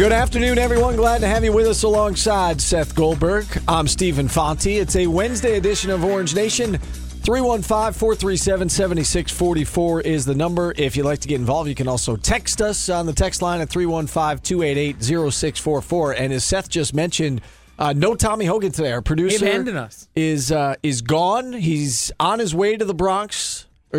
Good afternoon, everyone. Glad to have you with us alongside Seth Goldberg. I'm Stephen Fonte. It's a Wednesday edition of Orange Nation. 315 437 7644 is the number. If you'd like to get involved, you can also text us on the text line at 315 288 0644. And as Seth just mentioned, uh, no Tommy Hogan today. Our producer us. is uh, is gone. He's on his way to the Bronx. Or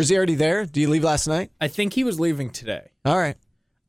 is he already there? Did you leave last night? I think he was leaving today. All right.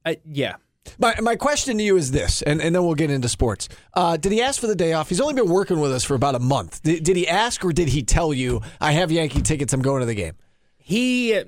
I, yeah. My my question to you is this, and, and then we'll get into sports. Uh, did he ask for the day off? He's only been working with us for about a month. Did, did he ask, or did he tell you, "I have Yankee tickets. I'm going to the game"? He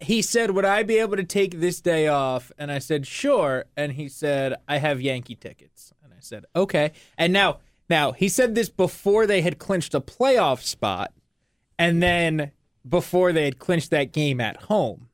he said, "Would I be able to take this day off?" And I said, "Sure." And he said, "I have Yankee tickets." And I said, "Okay." And now now he said this before they had clinched a playoff spot, and then before they had clinched that game at home.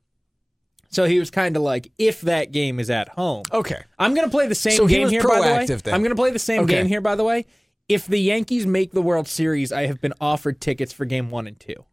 So he was kind of like, if that game is at home. Okay. I'm going to play the same So he game was here, by the way. proactive then. I'm going to play the same Okay. game here, by the way. If the Yankees make the World Series, I have been offered tickets for game one and two.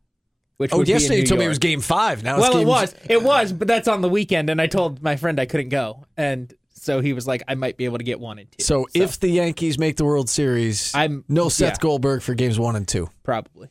Which Oh, would be in yesterday you New told me it York. was Game Five. Now, it's Well, it game- was. It was, but that's on the weekend, and I told my friend I couldn't go. And so he was like, I might be able to get one and two. So, if the Yankees make the World Series, I'm- no Seth yeah. Goldberg for games one and two. Probably.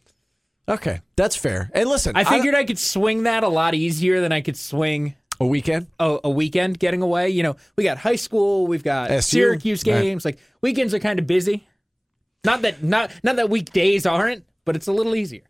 Okay, that's fair. And listen, I figured I could swing that a lot easier than I could swing a weekend. a, a weekend getting away. You know, we got high school, we've got SU, Syracuse right. games. Like weekends are kind of busy. Not that not not that weekdays aren't, but it's a little easier.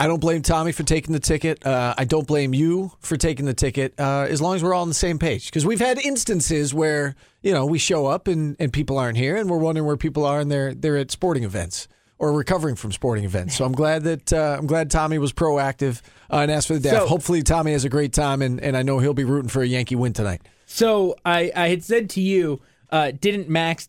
I don't blame Tommy for taking the ticket. Uh, I don't blame you for taking the ticket. Uh, as long as we're all on the same page, because we've had instances where you know we show up and, and people aren't here, and we're wondering where people are, and they're they're at sporting events or recovering from sporting events. So I'm glad that uh, I'm glad Tommy was proactive uh, and asked for the day. So- Hopefully Tommy has a great time, and, and I know he'll be rooting for a Yankee win tonight. So I, I had said to you, uh, didn't Max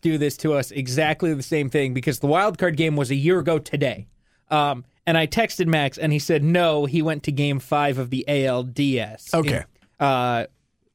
do this to us exactly the same thing? Because the wild card game was a year ago today. Um, and I texted Max, and he said no. He went to Game Five of the ALDS. Okay. In- uh,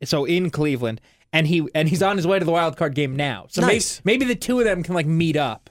so in Cleveland, and he and he's on his way to the wild card game now. So Nice. maybe, maybe the two of them can like meet up.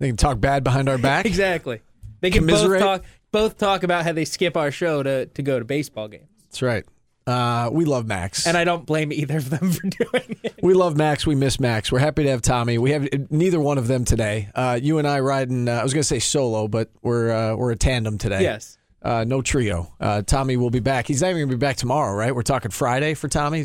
They can talk bad behind our back. Exactly. They can both talk both talk about how they skip our show to to go to baseball games. That's right. Uh, we love Max. And I don't blame either of them for doing it. We love Max. We miss Max. We're happy to have Tommy. We have neither one of them today. Uh, you and I riding. Uh, I was going to say solo, but we're uh, we're a tandem today. Yes. Uh, no trio. Uh, Tommy will be back. He's not even going to be back tomorrow, right? We're talking Friday for Tommy.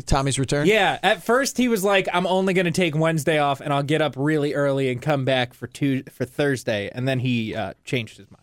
Tommy's return. Yeah, at first he was like, "I'm only going to take Wednesday off, and I'll get up really early and come back for two for Thursday." And then he uh, changed his mind.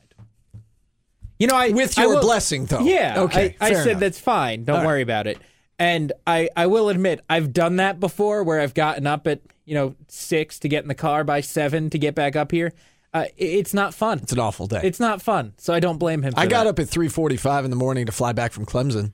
You know, I With I your will- blessing, though. Yeah, Okay, I, I said enough. that's fine. Don't All right. worry about it. And I, I will admit, I've done that before, where I've gotten up at you know six to get in the car by seven to get back up here. Uh, it's not fun. It's an awful day. It's not fun. So I don't blame him. For I got that. up at three forty-five in the morning to fly back from Clemson.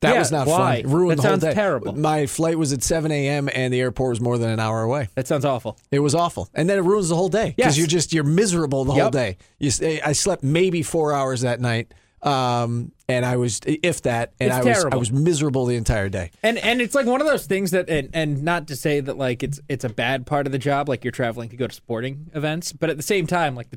That Yeah, was not why? fun. It ruined That the whole day. terrible. My flight was at seven a.m. and the airport was more than an hour away. That sounds awful. It was awful, and then it ruins the whole day because Yes. you're just you're miserable the whole day. You say, I slept maybe four hours that night, um, and I was if that, and It's I was. I was miserable the entire day. And and it's like one of those things that and, and not to say that like it's it's a bad part of the job, like you're traveling to go to sporting events, but at the same time, like the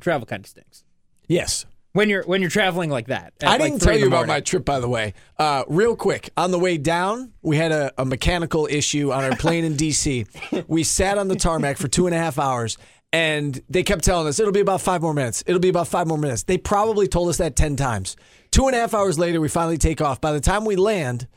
travel kind of stinks. Yes, When you're when you're traveling like that. at, I didn't three tell you about my trip, by the way. Uh, real quick, on the way down, we had a, a mechanical issue on our plane in DC. We sat on the tarmac for two and a half hours, and they kept telling us it'll be about five more minutes. It'll be about five more minutes. They probably told us that ten times. Two and a half hours later, we finally take off. By the time we land,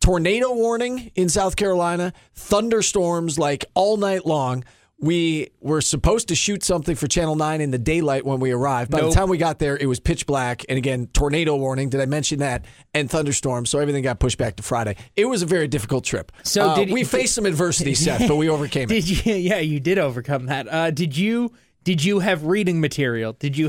tornado warning in South Carolina, thunderstorms like all night long. we were supposed to shoot something for Channel 9 in the daylight when we arrived. By Nope. the time we got there, it was pitch black. And again, tornado warning. Did I mention that? And thunderstorms. So everything got pushed back to Friday. It was a very difficult trip. So Uh, did- we faced some adversity, Seth, but we overcame it. You? Yeah, you did overcome that. Uh, did you? Did you have reading material? Did you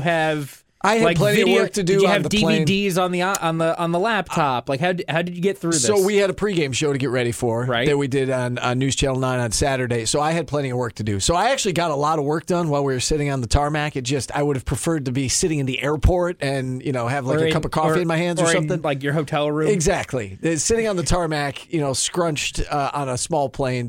have? I had like plenty of work to do Did you have the plane. DVDs on the on the on the laptop? Like how did, how did you get through this? So we had a pregame show to get ready for Right. that we did on, on News Channel 9 on Saturday. So I had plenty of work to do. So I actually got a lot of work done while we were sitting on the tarmac. It just I would have preferred to be sitting in the airport and you know have like Or a in- cup of coffee or- in my hands or, or in, something. like your hotel room. Exactly. Uh, Sitting on the tarmac, you know, scrunched uh, on a small plane.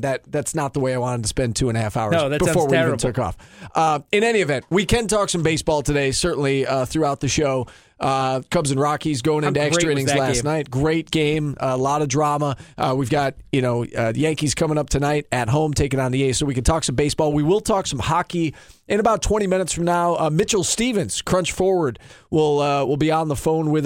That that's not the way I wanted to spend two and a half hours No, before we terrible. even took off. Uh, in any event, we can talk some baseball today. Certainly uh, throughout the show. Uh, Cubs and Rockies going How into extra innings last game? night. Great game. A lot of drama. Uh, we've got you know uh, the Yankees coming up tonight at home taking on the A's. So we can talk some baseball. We will talk some hockey in about 20 minutes from now. Uh, Mitchell Stephens, Crunch Forward, will uh, will be on the phone with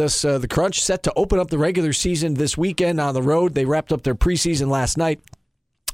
us. Uh, the Crunch set to open up the regular season this weekend on the road. They wrapped up their preseason last night.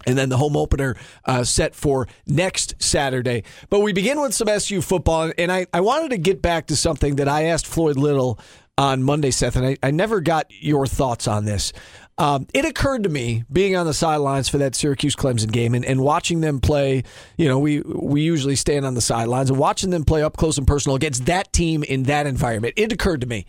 And then the home opener uh, set for next Saturday. But we begin with some SU football. And I, I wanted to get back to something that I asked Floyd Little on Monday, Seth, and I, I never got your thoughts on this. Um, it occurred to me being on the sidelines for that Syracuse Clemson game and, and watching them play. You know, we we usually stand on the sidelines and watching them play up close and personal against that team in that environment. It occurred to me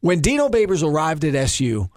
when Dino Babers arrived at SU,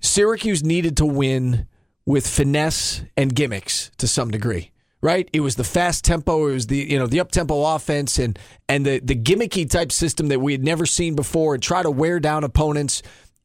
Syracuse needed to win with finesse and gimmicks to some degree. Right? It was the fast tempo, it was the you know the up tempo offense and and the the gimmicky type system that we had never seen before and try to wear down opponents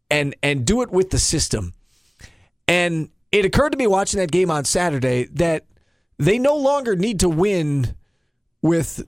and and do it with the system. And it occurred to me watching that game on Saturday that they no longer need to win with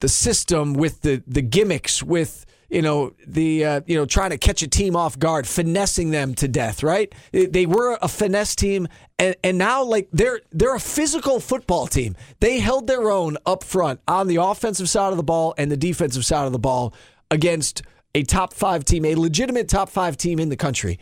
the system, with the the gimmicks, with you know the uh, you know trying to catch a team off guard, finessing them to death. Right? They- were a finesse team, and and now like they're they're a physical football team. They held their own up front on the offensive side of the ball and the defensive side of the ball against a top five team, a legitimate top five team in the country,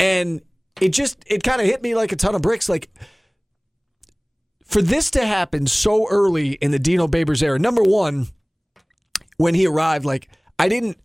and it just it kind of hit me like a ton of bricks. Like for this to happen so early in the Dino Babers era, number one, when he arrived, like I didn't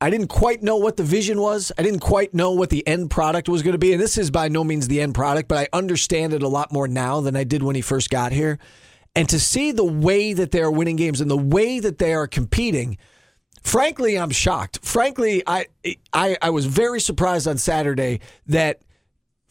I didn't quite know what the vision was. I didn't quite know what the end product was going to be. And this is by no means the end product, but I understand it a lot more now than I did when he first got here. And to see the way that they are winning games and the way that they are competing, frankly, I'm shocked. Frankly, I I, I was very surprised on Saturday that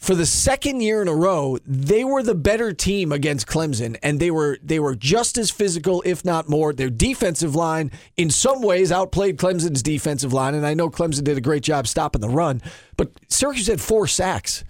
for the second year in a row, they were the better team against Clemson, and they were they were just as physical, if not more. Their defensive line, in some ways, outplayed Clemson's defensive line, and I know Clemson did a great job stopping the run, but Syracuse had four sacks,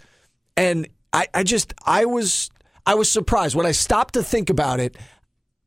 and I, I just I was I was surprised when I stopped to think about it.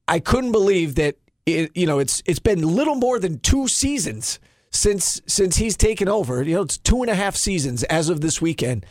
I couldn't believe that it, you know it's it's been little more than two seasons since since he's taken over. You know, it's two and a half seasons as of this weekend,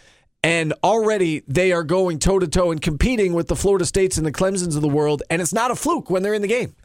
and already they are going toe to toe and competing with the Florida States and the Clemsons of the world, and it's not a fluke when they're in the game.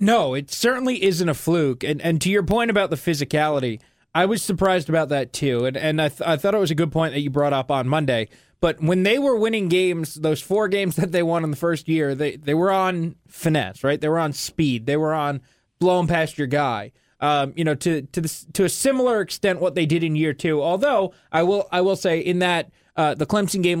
No, it certainly isn't a fluke. And and to your point about the physicality, I was surprised about that too. And and I, th- I thought it was a good point that you brought up on Monday. But when they were winning games, those four games that they won in the first year, they they were on finesse, right? They were on speed. They were on blowing past your guy. Um, you know, to to the, to a similar extent, what they did in year two. Although I will I will say in that uh, the Clemson game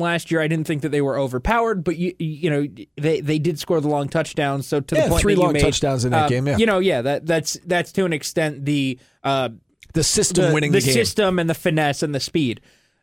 last year, I didn't think that they were overpowered, but you you know they they did score the long touchdowns. So to Yeah, the point three that you long made, touchdowns in that uh, game, yeah. you know, yeah, that that's that's to an extent the uh, The system the, winning the the, system and the finesse and the speed.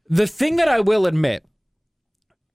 The thing that I will admit,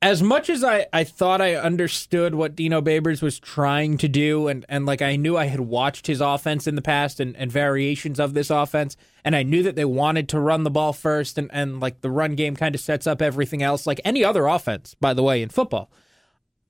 as much as I, I thought I understood what Dino Babers was trying to do, and, and like I knew I had watched his offense in the past and, and variations of this offense, and I knew that they wanted to run the ball first, and, and like the run game kind of sets up everything else, like any other offense, by the way, in football.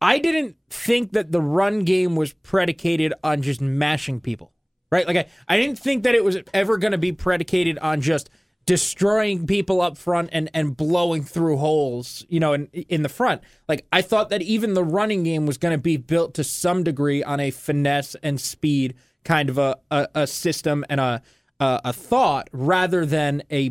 I didn't think that the run game was predicated on just mashing people, right? Like I, I didn't think that it was ever going to be predicated on just destroying people up front and, and blowing through holes, you know, in in the front. Like I thought that even the running game was going to be built to some degree on a finesse and speed kind of a, a, a system and a, a a thought rather than a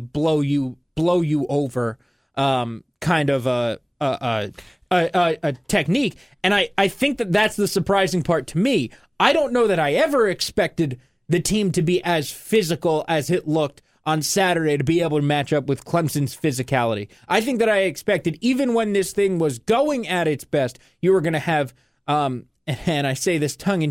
blow you blow you over um, kind of a a, a, a, a technique, and I I think that that's the surprising part to me. I don't know that I ever expected the team to be as physical as it looked on Saturday to be able to match up with Clemson's physicality. I think that I expected, even when this thing was going at its best, you were going to have, um, and I say this tongue in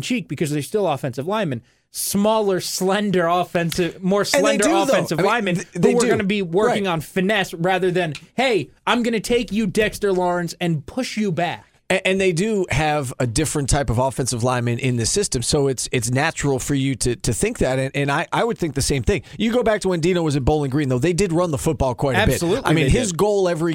cheek because they're still offensive linemen, smaller, slender offensive, more slender do, offensive I mean, linemen th- they who are going to be working Right. on finesse rather than, hey, I'm going to take you, Dexter Lawrence, and push you back. And they do have a different type of offensive lineman in the system, so it's it's natural for you to to think that. And, and I, I would think the same thing. You go back to when Dino was at Bowling Green, though, they did run the football quite a Absolutely bit. I mean, his did. goal every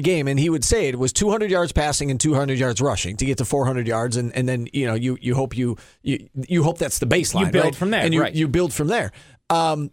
game, and he would say it was 200 yards passing and 200 yards rushing to get to 400 yards, and, and then you know you you hope you you, you hope that's the baseline. You build right? from there, and you right. you build from there. Um,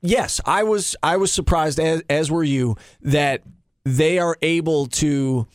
yes, I was I was surprised as as were you that they are able to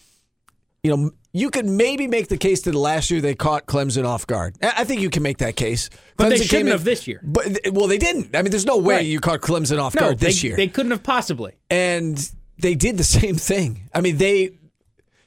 you know, you could maybe make the case that last year they caught Clemson off guard. I think you can make that case. But they Clemson came shouldn't in- have this year. But well, they didn't. I mean, there's no way Right. you caught Clemson off No, guard they, this year. they couldn't have possibly. and they did the same thing. I mean, they,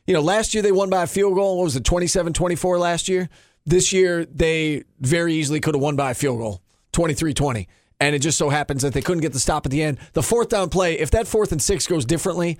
you know, last year they won by a field goal. What was it, 27-24 last year? This year they very easily could have won by a field goal, 23-20. And it just so happens that they couldn't get the stop at the end. The fourth down play, if that fourth and six goes differently,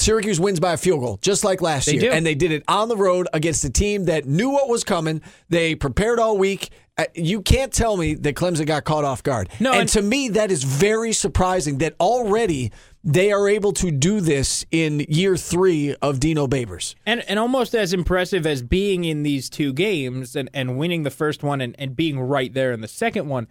Syracuse wins by a field goal, just like last They year. do. And they did it on the road against a team that knew what was coming. They prepared all week. Uh, You can't tell me that Clemson got caught off guard. No, and, and- to me, that is very surprising that already they are able to do this in year three of Dino Babers. And and almost as impressive as being in these two games and, and winning the first one and, and being right there in the second one,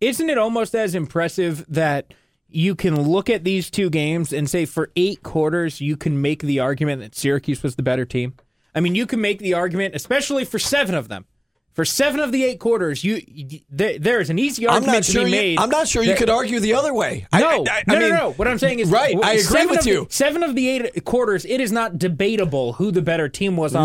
isn't it almost as impressive that you can look at these two games and say for eight quarters you can make the argument that Syracuse was the better team? I mean, you can make the argument, especially for seven of them. For seven of the eight quarters, you, you there, there is an easy I'm argument not to sure. be You, made. I'm not sure you that- could argue the other way. I- no, I, I, no, I no, mean, no. What I'm saying is, right. I agree seven with of the- you. seven of the eight quarters, it is not debatable who the better team was on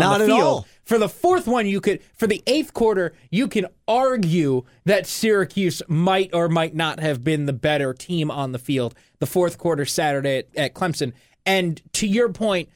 Not the at field. all. For the fourth one, you could. For the eighth quarter, you can argue that Syracuse might or might not have been the better team on the field. The fourth quarter Saturday at, at Clemson, and to your point.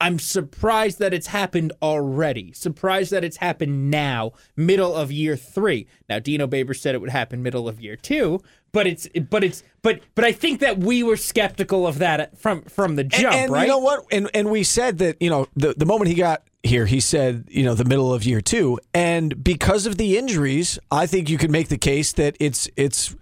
I'm surprised that it's happened already. Surprised that it's happened now, middle of year three. Now, Dino Baber said it would happen middle of year two, but it's but it's but but I think that we were skeptical of that from from the And- jump, and, right? you know what? And and we said that you know the the moment he got here, he said you know the middle of year two, and because of the injuries, I think you could make the case that it's it's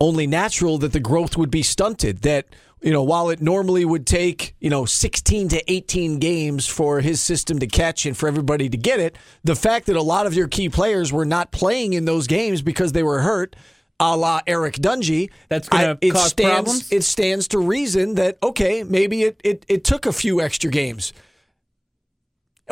only natural that the growth would be stunted. That you know while it normally would take you know 16 to 18 games for his system to catch and for everybody to get it, the fact that a lot of your key players were not playing in those games because they were hurt. A la Eric Dungey. That's gonna I- it cause stands, problems? It stands to reason that okay, maybe it, it, it took a few extra games.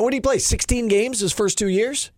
And what did he play? 16 games his first two years?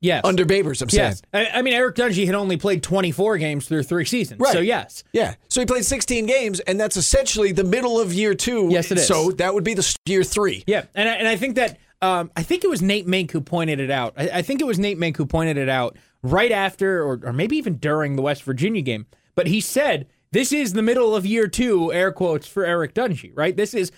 yes, Under Babers, I'm saying. yes. I, I mean, Eric Dungey had only played 24 games through three seasons, Right. so yes. Yeah. So he played 16 games, and that's essentially the middle of year two. Yes, it is. So that would be the year three. Yeah, and I, and I think that um, I think it was Nate Mink who pointed it out. I, I think it was Nate Mink who pointed it out right after, or, or maybe even during the West Virginia game. But he said this is the middle of year two, air quotes for Eric Dungey. Right? This is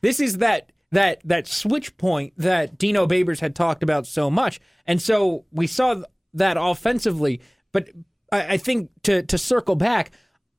this is that that that switch point that Dino Babers had talked about so much, and so we saw that offensively. But I, I think to to circle back.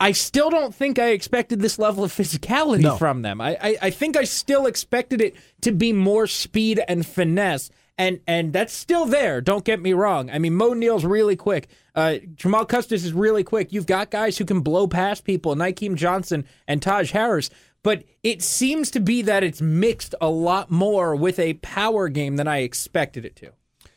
I still don't think I expected this level of physicality No. from them. I, I, I think I still expected it to be more speed and finesse. And and that's still there. Don't get me wrong. I mean, Moe Neal's really quick. Uh, Jamal Custis is really quick. You've got guys who can blow past people, Nykeim Johnson and Taj Harris. But it seems to be that it's mixed a lot more with a power game than I expected it to.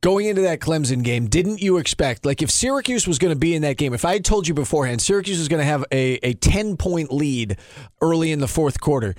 Going into that Clemson game, didn't you expect, like, if Syracuse was going to be in that game, if I had told you beforehand Syracuse was going to have a, a 10 point lead early in the fourth quarter,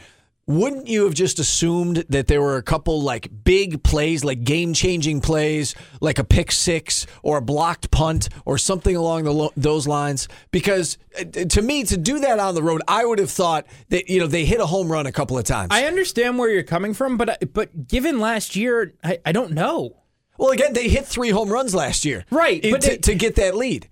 wouldn't you have just assumed that there were a couple like big plays, like game changing plays, like a pick six or a blocked punt or something along the lo- those lines? Because uh, to me, to do that on the road, I would have thought that you know they hit a home run a couple of times. I understand where you're coming from, but but given last year, I, I don't know. well, again, they hit three home runs last year, Right, but to, they- to get that lead.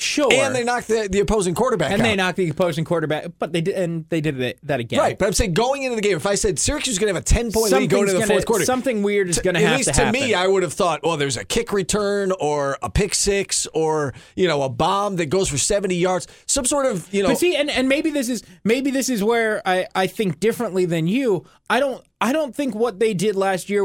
Sure. and they knocked the, the opposing quarterback and out. they knocked the opposing quarterback, but they did, and they did that again. Right, but I'm saying going into the game, if I said Syracuse is going to have a 10 point lead going into the gonna- fourth quarter, something weird is to- gonna happen. At have least to to me. I would have thought, oh, there's a kick return or a pick six or you know a bomb that goes for 70 yards, some sort of you know. But see, and, and maybe this is maybe this is where I, I think differently than you. I don't I don't think what they did last year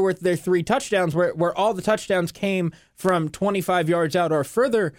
with their three touchdowns, where where all the touchdowns came from 25 yards out or further.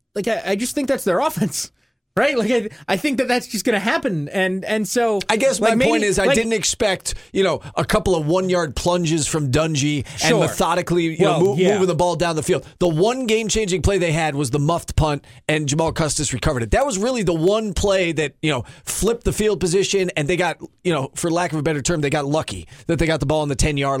Like I, I just think that's their offense. Right, like I, I think that that's just going to happen, and and so I guess my like, maybe- point is I like- didn't expect you know a couple of one yard plunges from Dungey and methodically you Well, know move, yeah. moving the ball down the field. The one game changing play they had was the muffed punt and Jamal Custis recovered it. That was really the one play that you know flipped the field position and they got you know for lack of a better term they got lucky that they got the ball on the ten yard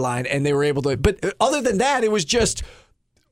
line and they were able to. But uh, other than that, it was just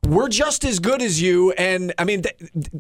we're just as good as you. And I mean, th-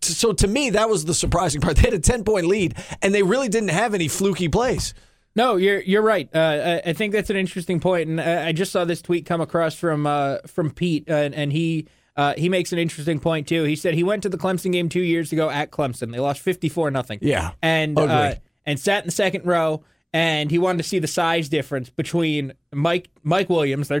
so to me, that was the surprising part. They had a 10 point lead, and they really didn't have any fluky plays. No, you're you're right. Uh, I think that's an interesting point, and I I just saw this tweet come across from uh, from Pete, uh, and, and he uh, he makes an interesting point too. He said he went to the Clemson game two years ago at Clemson. They lost fifty four nothing. Yeah, and uh, and sat in the second row. And he wanted to see the size difference between Mike Mike Williams, their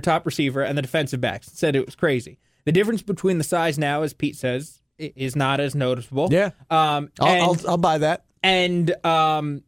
top receiver, and the defensive backs. Said it was crazy. The difference between the size now, as Pete says, is not as noticeable. Yeah. Um, I'll, and- I'll, I'll buy that. and um,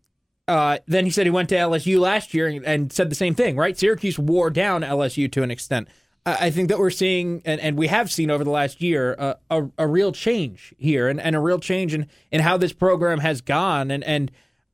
uh, then he said he went to LSU last year and, and said the same thing, right? Syracuse wore down LSU to an extent. I I think that we're seeing, and, and we have seen over the last year, uh, a, a real change here and, and a real change in, in how this program has gone. And, and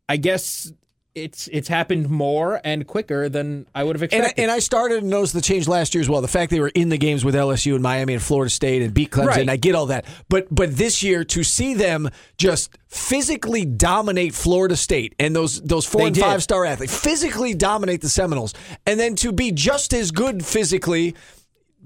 I guess it's it's happened more and quicker than I would have And I, expected. and I started to notice the change last year as well. The fact they were in the games with LSU and Miami and Florida State and beat Clemson. Right. I get all that. But but this year to see them just physically dominate Florida State and those those four They and did. five star athletes physically dominate the Seminoles, and then to be just as good physically,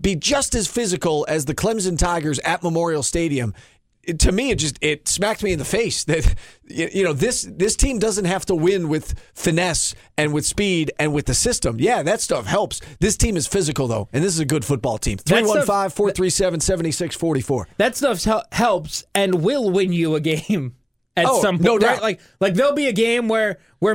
be just as physical as the Clemson Tigers at Memorial Stadium. It- to me, it just it smacked me in the face that you know this this team doesn't have to win with finesse and with speed and with the system. Yeah, that stuff helps. This team is physical though, and this is a good football team. That stuff- 315-437-7644. that stuff helps and will win you a game at Oh, some point. no right? Like like there'll be a game where where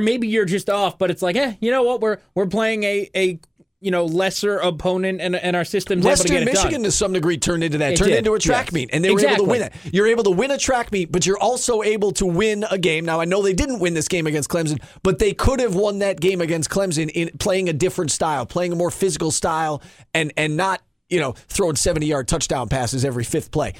maybe you're just off, but it's like, eh, you know what? We're we're playing a a you know lesser opponent, and and our system's able to Western get it Michigan to some degree turned into that, It turned did, into a track yes. meet, and they were able to win it. You're able to win a track meet, but you're also able to win a game. Now I know they didn't win this game against Clemson, but they could have won that game against Clemson in playing a different style, playing a more physical style, and and not. You know, throwing 70 yard touchdown passes every fifth play.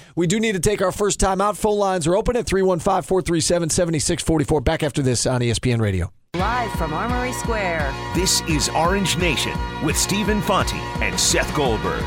We do need to take our first time out. Phone lines are open at 315 437 7644. Back after this on ESPN Radio. Live from Armory Square. This is Orange Nation with Stephen Fonte and Seth Goldberg.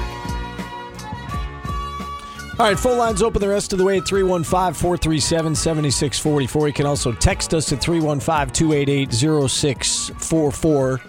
All right, full lines open the rest of the way at 315 437 7644. You can also text us at 315 288 0644.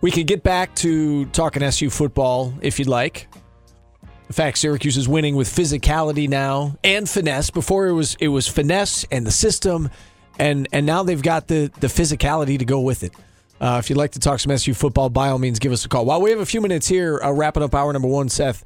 We can get back to talking SU football if you'd like. The fact Syracuse is winning with physicality now and finesse. Before it was it was finesse and the system, and and now they've got the the physicality to go with it. Uh, if you'd like to talk some SU football, by all means, give us a call. While we have a few minutes here, uh, wrapping up hour number one, Seth.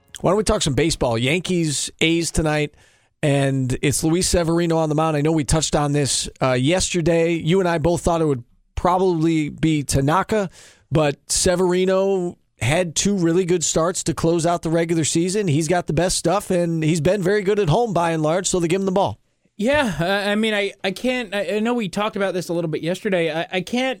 Why don't we talk some baseball? Yankees, A's tonight, and it's Luis Severino on the mound. I know we touched on this uh, yesterday. You and I both thought it would probably be Tanaka, but Severino had two really good starts to close out the regular season. He's got the best stuff, and he's been very good at home by and large, so they give him the ball. Yeah, uh, I mean, I, I can't. I, I know we talked about this a little bit yesterday. I, I can't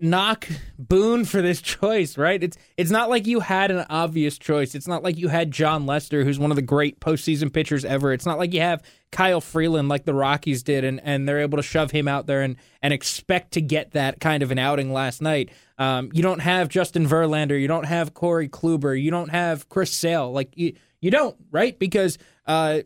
knock Boone for this choice, right? It's it's not like you had an obvious choice. It's not like you had Jon Lester, who's one of the great postseason pitchers ever. It's not like you have Kyle Freeland like the Rockies did, and, and they're able to shove him out there and and expect to get that kind of an outing last night. Um, you don't have Justin Verlander, you don't have Corey Kluber, you don't have Chris Sale, like you you don't, right? Because uh,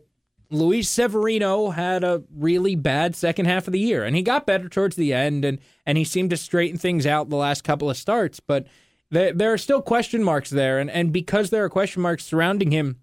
Luis Severino had a really bad second half of the year, and he got better towards the end, and and he seemed to straighten things out the last couple of starts. But there, there are still question marks there, and and because there are question marks surrounding him,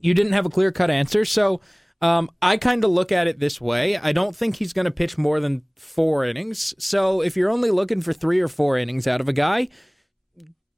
you didn't have a clear cut answer. So um, I kind of look at it this way: I don't think he's going to pitch more than four innings. So if you're only looking for three or four innings out of a guy,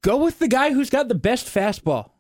go with the guy who's got the best fastball.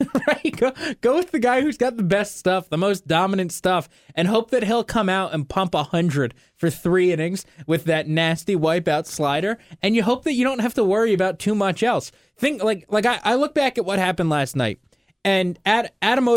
right? Go, go with the guy who's got the best stuff, the most dominant stuff, and hope that he'll come out and pump 100 for three innings with that nasty wipeout slider. And you hope that you don't have to worry about too much else. Think like like I, I look back at what happened last night, and Ad, Adam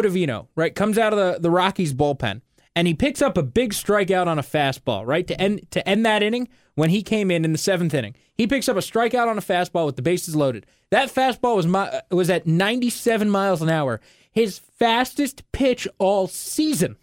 right, comes out of the, the Rockies bullpen, and he picks up a big strikeout on a fastball, right, to end to end that inning when he came in in the seventh inning. He picks up a strikeout on a fastball with the bases loaded. That fastball was my, uh, was at 97 miles an hour, his fastest pitch all season.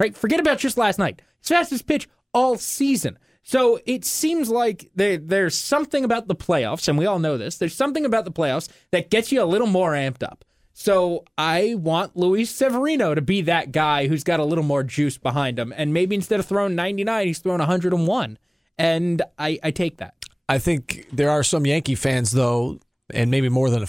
Right? Forget about just last night. His fastest pitch all season. So it seems like there, there's something about the playoffs, and we all know this. There's something about the playoffs that gets you a little more amped up. So I want Luis Severino to be that guy who's got a little more juice behind him, and maybe instead of throwing 99, he's throwing 101, and I, I take that. I think there are some Yankee fans, though, and maybe more than a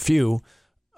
few,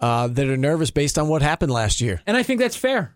uh, that are nervous based on what happened last year. And I think that's fair.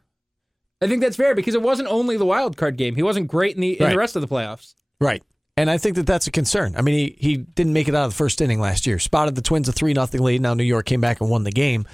I think that's fair because it wasn't only the wild card game. He wasn't great in the in Right. the rest of the playoffs. Right. And I think that that's a concern. I mean, he, he didn't make it out of the first inning last year. Spotted the Twins a 3 nothing lead. Now New York came back and won the game.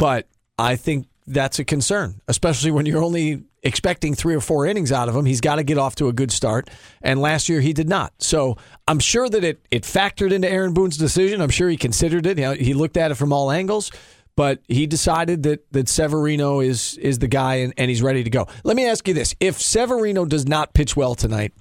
But I think that's a concern, especially when you're only expecting three or four innings out of him. He's got to get off to a good start. And last year he did not. So I'm sure that it, it factored into Aaron Boone's decision. I'm sure he considered it. You know, he looked at it from all angles. But he decided that, that Severino is is the guy and, and he's ready to go. Let me ask you this. If Severino does not pitch well tonight,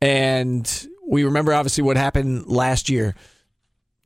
and we remember obviously what happened last year.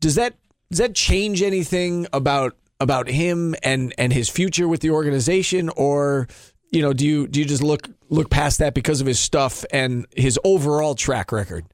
Does that does that change anything about about him and and his future with the organization, or you know, do you do you just look look past that because of his stuff and his overall track record?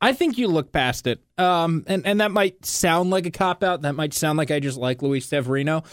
I think you look past it. Um, and, and that might sound like a cop out. That might sound like I just like Luis Severino.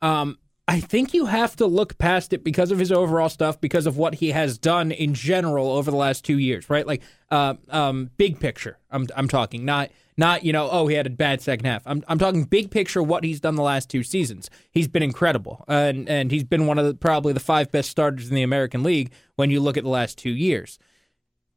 Um, I think you have to look past it because of his overall stuff, because of what he has done in general over the last two years, right? Like, uh, um, big picture. I'm I'm talking not not you know oh he had a bad second half. I'm I'm talking big picture what he's done the last two seasons. He's been incredible, and and he's been one of the, probably the five best starters in the American League when you look at the last two years.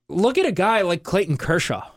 Look at a guy like Clayton Kershaw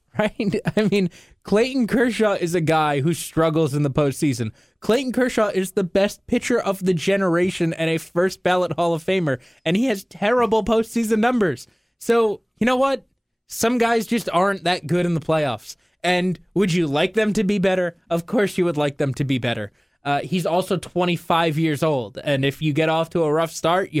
right? I mean, Clayton Kershaw is a guy who struggles in the postseason. Clayton Kershaw is the best pitcher of the generation and a first ballot Hall of Famer, and he has terrible postseason numbers. So, you know what? Some guys just aren't that good in the playoffs. And would you like them to be better? Of course, you would like them to be better. Uh, he's also 25 years old, and if you get off to a rough start, you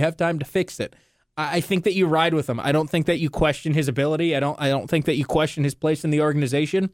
have time to fix it. I I think that you ride with him. I don't think that you question his ability. I don't. I don't think that you question his place in the organization.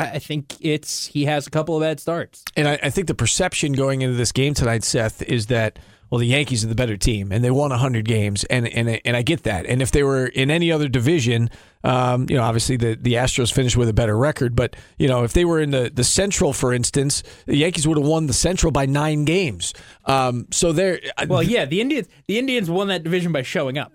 I think it's he has a couple of bad starts. And I, I think the perception going into this game tonight, Seth, is that well, the Yankees are the better team, and they won hundred games, and and and I get that. And if they were in any other division, um, you know, obviously the the Astros finished with a better record, but you know, if they were in the the Central, for instance, the Yankees would have won the Central by nine games. Um, so they're Well, yeah, the Indians. The Indians won that division by showing up.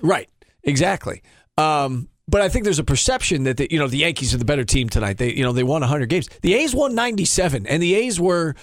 Right. Exactly. Um, but I think there's a perception that the, you know the Yankees are the better team tonight. They you know they won 100 games. The A's won 97, and the A's were,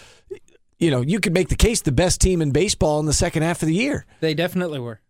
you know, you could make the case the best team in baseball in the second half of the year. They definitely were.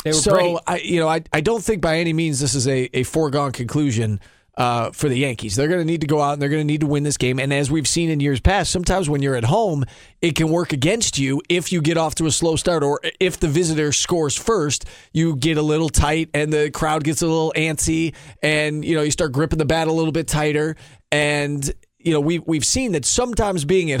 They were so great. I you know I I don't think by any means this is a, a foregone conclusion. Uh, for the Yankees, they're going to need to go out and they're going to need to win this game. And as we've seen in years past, sometimes when you're at home, it can work against you if you get off to a slow start or if the visitor scores first. You get a little tight and the crowd gets a little antsy, and you know you start gripping the bat a little bit tighter. And you know we've we've seen that sometimes being at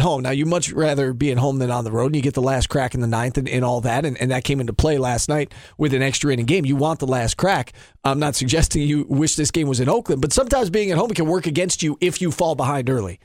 home. Now you much rather be at home than on the road, and you get the last crack in the ninth and, and all that, and, and that came into play last night with an extra inning game. You want the last crack. I'm not suggesting you wish this game was in Oakland, but sometimes being at home can work against you if you fall behind early.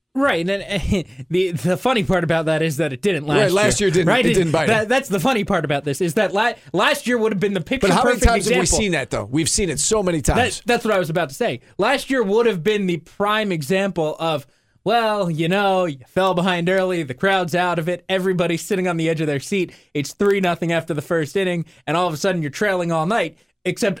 Right, and then, the the funny part about that is that it didn't last. Right, last year didn't- Right, it didn't bite That, that's the funny part about this is that la- last year would have been the picture. But how many times have we seen that though? We've seen it so many times. That, that's what I was about to say. Last year would have been the prime example of, well, you know, you fell behind early, the crowd's out of it, everybody's sitting on the edge of their seat. It's 3 nothing after the first inning, and all of a sudden you're trailing all night, except,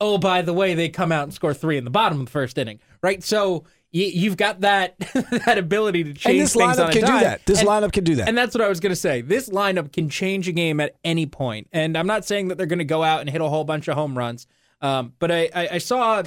oh, by the way, they come out and score three in the bottom of the first inning, right? So you, you've got that that ability to change and this things lineup on a can do that. This And- lineup can do that. and that's what I was going to say. This lineup can change a game at any point. And I'm not saying that they're going to go out and hit a whole bunch of home runs. Um, but I, I, I saw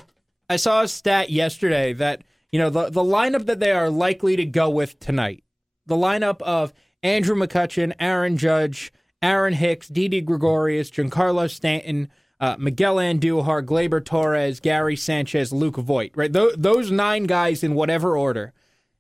I saw a stat yesterday that you know the the lineup that they are likely to go with tonight, the lineup of Andrew McCutchen, Aaron Judge, Aaron Hicks, Didi Gregorius, Giancarlo Stanton, uh, Miguel Andujar, Gleyber Torres, Gary Sanchez, Luke Voit. Right, Th- those nine guys in whatever order.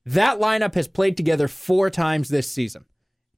That lineup has played together four times this season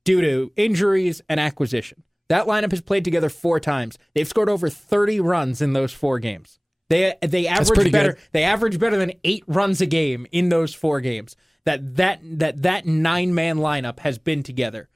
due to injuries and acquisition. That lineup has played together four times. They've scored over 30 runs in those four games. They they average better. good. They average better than eight runs a game in those four games. That that that that nine man lineup has been together.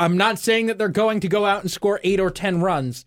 I'm not saying that they're going to go out and score eight or ten runs,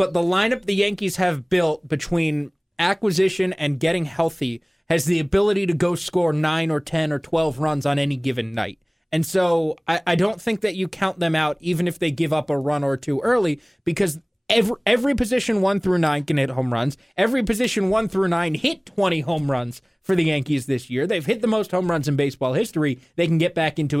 but the lineup the Yankees have built between acquisition and getting healthy has the ability to go score nine or ten or twelve runs on any given night. And so I, I don't think that you count them out even if they give up a run or two early because every every position one through nine can hit home runs. Every position one through nine hit 20 home runs for the Yankees this year. They've hit the most home runs in baseball history. They can get back into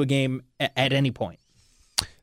a game at any point.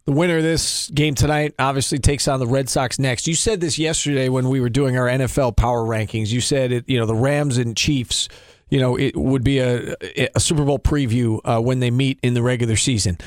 The winner of this game tonight obviously takes on the Red Sox next. You said this yesterday when we were doing our NFL power rankings. You said it, you know, the Rams and Chiefs, you know, it would be a, a Super Bowl preview uh, when they meet in the regular season.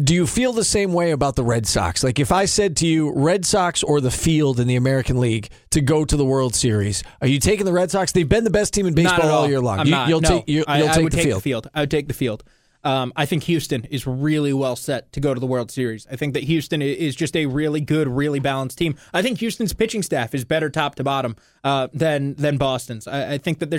Do you feel the same way about the Red Sox? Like if I said to you, Red Sox or the field in the American League to go to the World Series, are you taking the Red Sox? They've been the best team in baseball at all year long. I'm you, not. will no, take you, I, you'll I take would the take field. the field. I would take the field. Um, I think Houston is really well set to go to the World Series. I think that Houston is just a really good, really balanced team. I think Houston's pitching staff is better top to bottom uh, than than Boston's. I, I think that their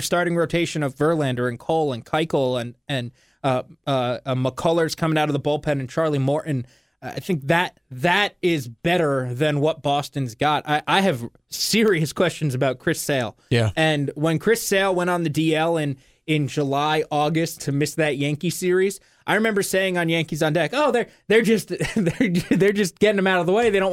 starting rotation of Verlander and Cole and Keuchel and and uh, uh, uh, McCullers coming out of the bullpen and Charlie Morton. I think that that is better than what Boston's got. I, I have serious questions about Chris Sale. Yeah. And when Chris Sale went on the DL in in July, August to miss that Yankee series, I remember saying on Yankees on Deck, "Oh, they're they're just they're they're just getting him out of the way. They don't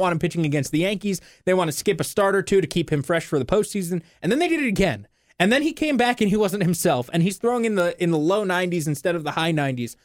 want him pitching against the Yankees. They want to skip a start or two to keep him fresh for the postseason." And then they did it again. And then he came back and he wasn't himself. And he's throwing in the in the low 90s instead of the high 90s.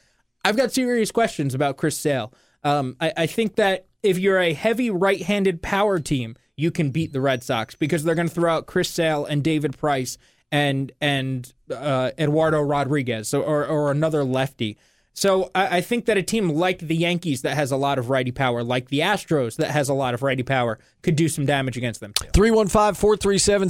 I've got serious questions about Chris Sale. Um, I, I think that if you're a heavy right-handed power team, you can beat the Red Sox because they're going to throw out Chris Sale and David Price and and uh, Eduardo Rodriguez or or another lefty. So I, I think that a team like the Yankees that has a lot of righty power, like the Astros that has a lot of righty power, could do some damage against them too. 315 437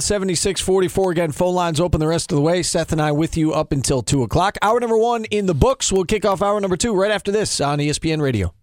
7644. Again, phone lines open the rest of the way. Seth and I with you up until 2 o'clock. Hour number one in the books. We'll kick off hour number two right after this on ESPN Radio.